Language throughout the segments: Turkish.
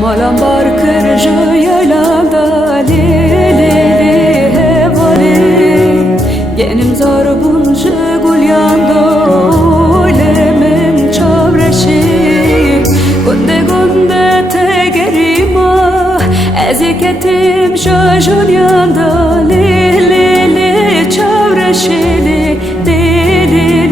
Malam barkır jö yaylanda li li li hevali Genim zar bunjı gulyando lemen çavreşi Gunde gunde te gerima Eziketim jö julyanda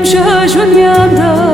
مشاش من يمدك